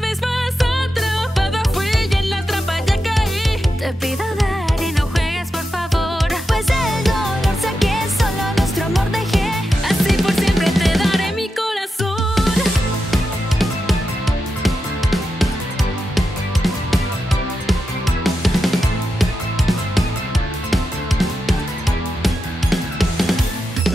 love is my song.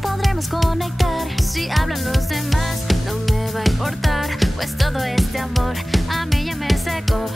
podremos conectar. Si hablan los demás, no me va a importar, pues todo este amor a mí ya me secó.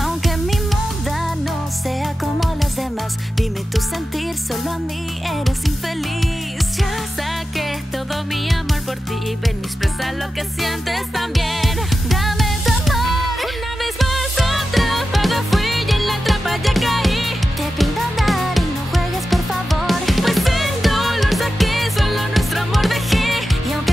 Aunque mi moda no sea como las demás, dime tu sentir, solo a mí eres infeliz. Ya saqué todo mi amor por ti, ven y expresa lo que sientes también.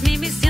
Miss me, Miss